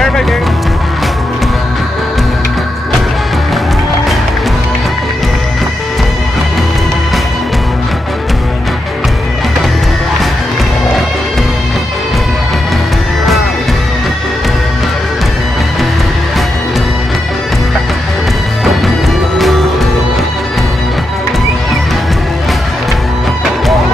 Perfect. You